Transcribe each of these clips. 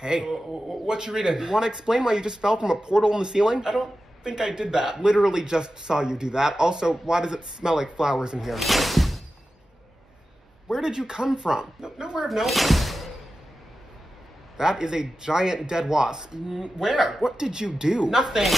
Hey, What you reading? you want to explain why you just fell from a portal in the ceiling? I don't think I did that. Literally just saw you do that. Also, why does it smell like flowers in here? Where did you come from? No, nowhere of note. That is a giant dead wasp. Mm, Where? What did you do? Nothing.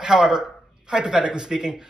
However, hypothetically speaking,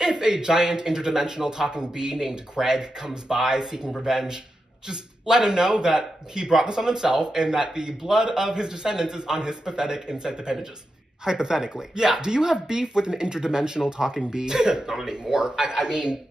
if a giant interdimensional talking bee named Craig comes by seeking revenge, just let him know that he brought this on himself and that the blood of his descendants is on his pathetic insect appendages. Hypothetically. Yeah. Do you have beef with an interdimensional talking bee? Not anymore. I, I mean,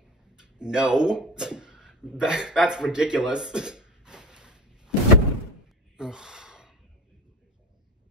no. That, that's ridiculous.